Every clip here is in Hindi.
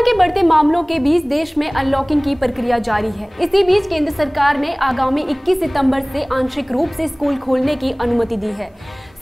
कोरोना के बढ़ते मामलों के बीच देश में अनलॉकिंग की प्रक्रिया जारी है। इसी बीच केंद्र सरकार ने आगामी 21 सितंबर से आंशिक रूप से स्कूल खोलने की अनुमति दी है।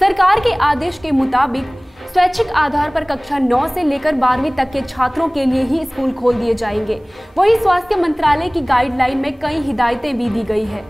सरकार के आदेश के मुताबिक स्वैच्छिक आधार पर कक्षा 9 से लेकर 12वीं तक के छात्रों के लिए ही स्कूल खोल दिए जाएँगे। वहीं स्वास्थ्य मंत्रालय की गाइडलाइन में कई हिदायतें भी दी गई है।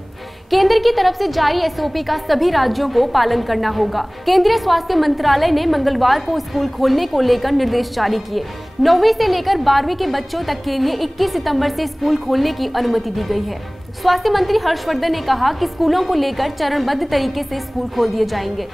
केंद्र की तरफ़ से जारी एसओपी का सभी राज्यों को पालन करना होगा। केंद्रीय स्वास्थ्य मंत्रालय ने मंगलवार को स्कूल खोलने को लेकर निर्देश जारी किए। नौवीं से लेकर बारहवीं के बच्चों तक के लिए 21 सितंबर से स्कूल खोलने की अनुमति दी गई है। स्वास्थ्य मंत्री हर्षवर्धन ने कहा कि स्कूलों को लेकर चरणबद्ध तरीके से स्कूल खोल दिए जाएँगे।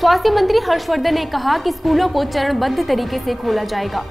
स्वास्थ्य मंत्री हर्षवर्धन ने कहा कि स्कूलों को चरणबद्ध तरीके से खोला जाएगा।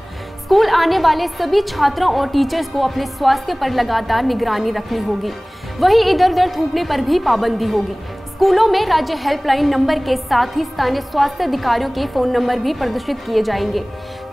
स्कूल आने वाले सभी छात्रों और टीचर्स को अपने स्वास्थ्य पर लगातार निगरानी रखनी होगी। वहीं इधर उधर थूकने पर भी पाबंदी होगी। स्कूलों में राज्य हेल्पलाइन नंबर के साथ ही स्थानीय स्वास्थ्य अधिकारियों के फ़ोन नंबर भी प्रदर्शित किए जाएँगे।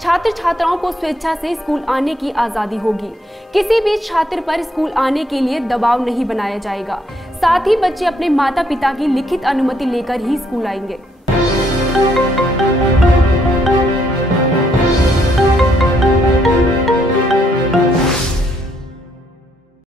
छात्र छात्राओं को स्वेच्छा से स्कूल आने की आज़ादी होगी। किसी भी छात्र पर स्कूल आने के लिए दबाव नहीं बनाया जाएगा। साथ ही बच्चे अपने माता पिता की लिखित अनुमति लेकर ही स्कूल आएँगे।